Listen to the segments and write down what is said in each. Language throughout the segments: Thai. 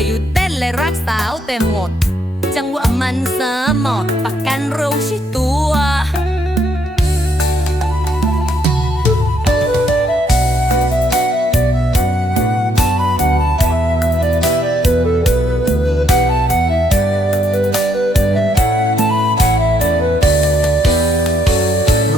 ยอยู่เต้นเลยรักสาวแต่หมด จังหวะมันเสมอดประกันรู้ชิตัว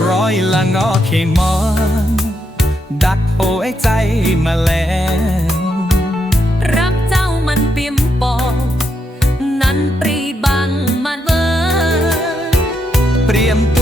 ร้อยละงอเขมอน ดักโหยใจมาแลง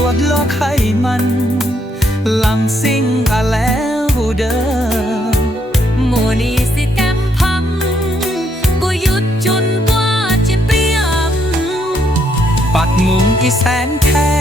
รียมตัวโลกให้มันลังสิ่งอะแล้วเดิมหมูนีสิแกมพัมกูหยุดจุนว่าจะเปรียม ปักมุงที่แสนแท้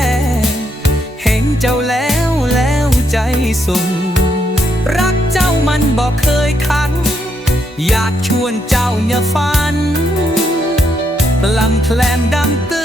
เห็นเจ้าแล้วแล้วใจสุ่มรักเจ้ามันบอกเคยคัน อยากชวนเจ้าเนี่ยฝันลำแคลมดังตื้อ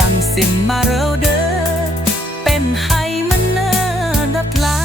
ลังสิมมาเร็วเด้อเป็นให้มันเนิ่นดับลา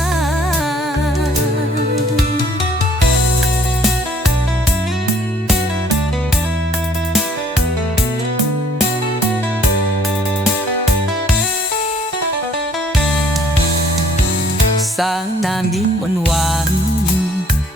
สร้างนามยิ้มหวานหวาน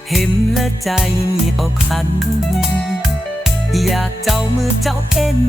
เห็นและใจเอาคัน อยากเจ้ามือเจ้าเอ็น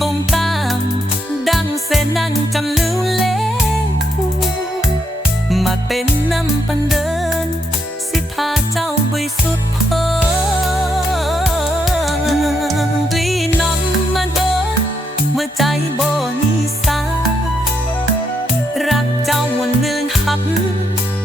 บ่งตาม ดังเสนนั้นจำลืมเล่มาเป็นน้ำปันเดิน สิพาเจ้าไปสุดพนลีน้ำมันโดนเมื่อใจโบนิสา รักเจ้าวันหนึ่งหับ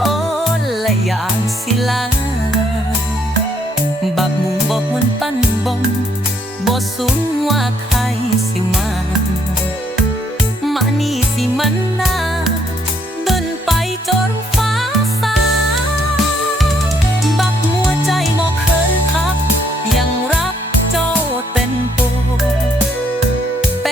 โอ้ละอย่างสิลาบักมุงบอกมันปั้นบงบทสูงว่า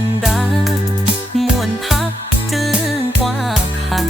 ปันดามวนพักจึงกว่าคัน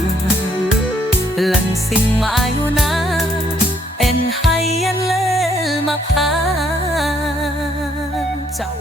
ลันสิ่งมาอยู่นะเป็นให้ยันเลมาพาเจ้า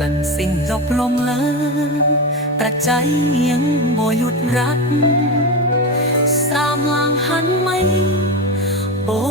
ลันสิ่งจบลงเลย แต่ใจยังบ่หยุดรัก สามลางหันไม่โอ้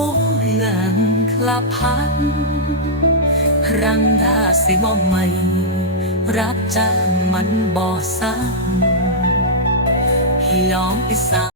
เหลืองคลาพันรังดาสิบ่ใหม่ รักจางมันบ่ซ้ำยอมไปสา